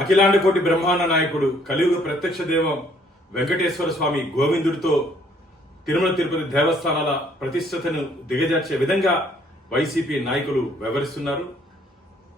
అఖిలాండ కోటి బ్రహ్మాండ నాయకుడు కలియుగ ప్రత్యక్ష దేవం వెంకటేశ్వర స్వామి గోవిందుడితో తిరుమల తిరుపతి దేవస్థానాల ప్రతిష్టతను దిగజార్చే విధంగా వైసీపీ నాయకులు వ్యవహరిస్తున్నారు.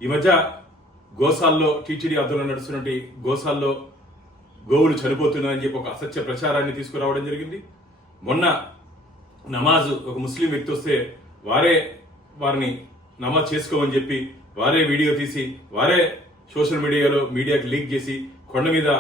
ఈ మధ్య గోసాల్లో టీటీడీ ఆధ్వర్యంలో నడుస్తున్నటువంటి గోసాల్లో గోవులు చనిపోతున్నాయని చెప్పి ఒక అసత్య ప్రచారాన్ని తీసుకురావడం జరిగింది. మొన్న నమాజ్ ఒక ముస్లిం వ్యక్తి వస్తే వారే వారిని నమాజ్ చేసుకోమని చెప్పి వారే వీడియో తీసి వారే సోషల్ మీడియాలో మీడియాకి లీక్ చేసి కొండ మీద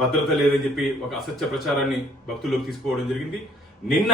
భద్రత లేదని చెప్పి ఒక అసత్య ప్రచారాన్ని భక్తుల్లోకి తీసుకోవడం జరిగింది. నిన్న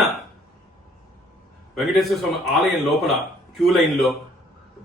వెంకటేశ్వర స్వామి ఆలయం లోపల క్యూ లైన్లో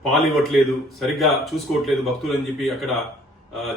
పాలు ఇవ్వట్లేదు సరిగ్గా చూసుకోవట్లేదు భక్తులు అని చెప్పి అక్కడ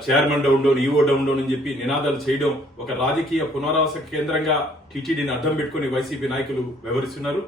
chairman down down EO down down అని చెప్పి నినాదాలు చేయడం ఒక రాజకీయ పునరావాస కేంద్రంగా టీటీడీని అడ్డం పెట్టుకుని వైసీపీ నాయకులు వ్యవహరిస్తున్నారు.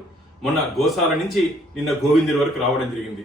మొన్న గోశాల నుంచి నిన్న గోవిందుడి వరకు రావడం జరిగింది.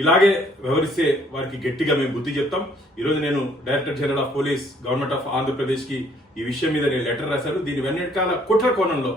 ఇలాగే వ్యవహరిస్తే వారికి గట్టిగా మేము బుద్ధి చెప్తాం. ఈరోజు నేను director general of police government of ఆంధ్రప్రదేశ్కి ఈ విషయం మీద నేను లెటర్ రాశాను. దీని వెనకాల కుట్ర కోణంలో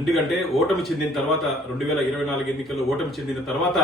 ఎందుకంటే ఓటమి చెందిన తర్వాత రెండు వేల ఇరవై నాలుగు ఎన్నికల్లో ఓటమి చెందిన తర్వాత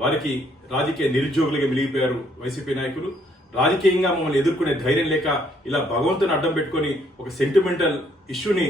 వారికి రాజకీయ నిరుద్యోగులుగా మిలిగిపోయారు వైసీపీ నాయకులు. రాజకీయంగా మమ్మల్ని ఎదుర్కొనే ధైర్యం లేక ఇలా భగవంతుని అడ్డం పెట్టుకొని ఒక సెంటిమెంటల్ ఇష్యూని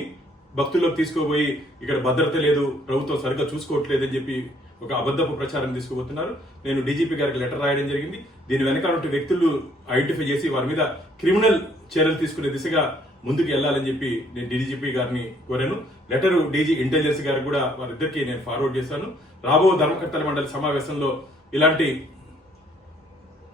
భక్తుల్లోకి తీసుకుపోయి ఇక్కడ భద్రత లేదు ప్రభుత్వం సరిగ్గా చూసుకోవట్లేదని చెప్పి ఒక అబద్ధపు ప్రచారం తీసుకుపోతున్నారు. నేను డీజీపీ గారికి లెటర్ రాయడం జరిగింది. దీని వెనకాలంటే వ్యక్తులు ఐడెంటిఫై చేసి వారి మీద క్రిమినల్ చర్యలు తీసుకునే దిశగా ముందుకు వెళ్ళాలని చెప్పి నేను డీజీపీ గారిని కోరాను. లెటర్ డీజీ ఇంటెలిజెన్స్ గారికి కూడా వారిద్దరికి నేను ఫార్వర్డ్ చేశాను. రాబో ధర్మకర్తల మండలి సమావేశంలో ఇలాంటి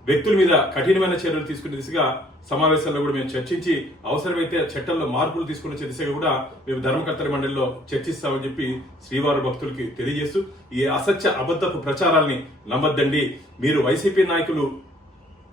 వ్యక్తుల మీద కఠినమైన చర్యలు తీసుకునే దిశగా సమావేశాల్లో కూడా మేము చర్చించి అవసరమైతే చట్టంలో మార్పులు తీసుకునే దిశగా కూడా మేము ధర్మకర్తల మండలిలో చర్చిస్తామని చెప్పి శ్రీవారి భక్తులకి తెలియజేస్తూ ఈ అసత్య అబద్ధపు ప్రచారాల్ని నమ్మద్దండి. మీరు వైసీపీ నాయకులు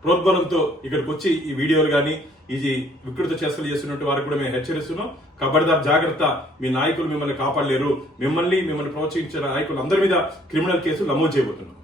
ప్రోద్బలంతో ఇక్కడికి వచ్చి ఈ వీడియోలు కానీ ఇది వికృత చేష్టలు చేస్తున్నట్టు వారికి కూడా మేము హెచ్చరిస్తున్నాం. కబడ్దార్ జాగ్రత్త మీ నాయకులు మిమ్మల్ని కాపాడలేరు. మిమ్మల్ని మిమ్మల్ని ప్రోత్సహించిన నాయకులు అందరి మీద క్రిమినల్ కేసులు నమోదు చేయబోతున్నాం.